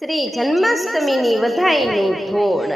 શ્રી જન્માષ્ટમીની વધાઈનું ધોળ.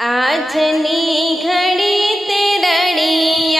આજની ઘડી તે રડિયામણી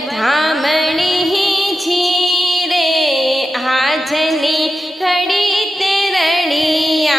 વધામણી રે આજની ઘડી તે રડિયામણી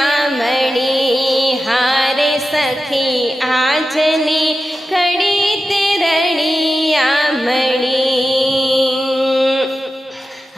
હારે સખી, આજની ઘડી તે રડિયામણી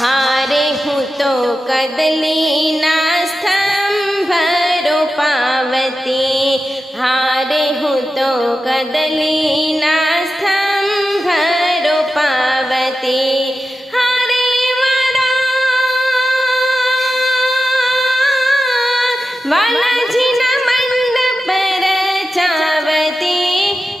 હારે હું તો કદલીના સ્તંભરો પાવતી. હારે હું તો કદલીના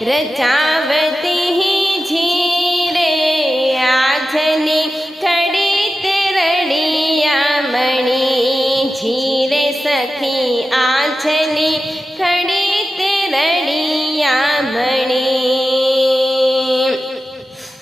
રચાવતી ઝીરે આજની ખડીત રડિયા મણી ઝીરે સખી આજની ખડીત રડિયા મણી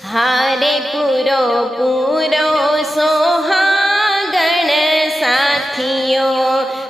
હારે પૂરો પૂરો સોહાગણ સાથીઓ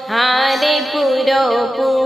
હારે પૂરો પૂરો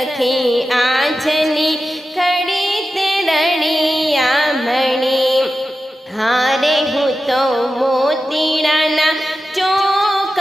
સખી આજની ઘડી તે રડિયામણી હારે હું તો મોતીડાના ચોક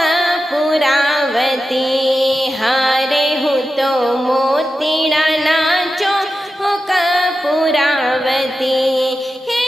પુરાવતી હારે હું તો મોતીડાના ચોક પુરાવતી હે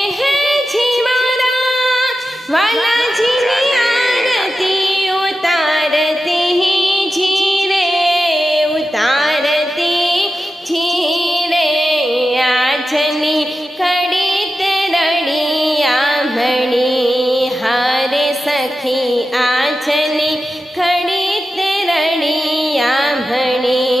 સખી આજની કડી તે રડિયામણી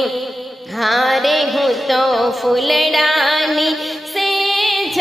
હારે હું તો ફૂલડાની સેજ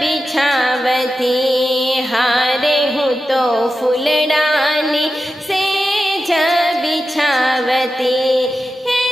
બિછાવતી હારે હું તો ફૂલડાની સેજ બિછાવતી હે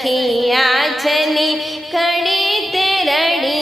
સખી આજની ઘડી તે રડિયામણી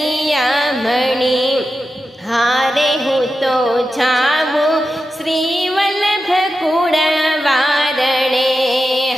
હારે હું તો જાવું શ્રી વલ્લભ કુળ વારણે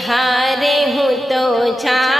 હારે હું તો જાવું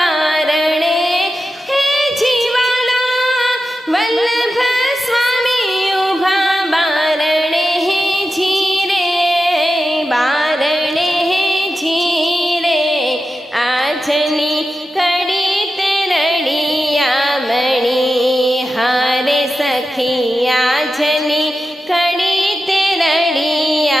સખી આજની કડી તે રડિયામણી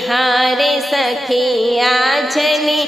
હારે સખી આજની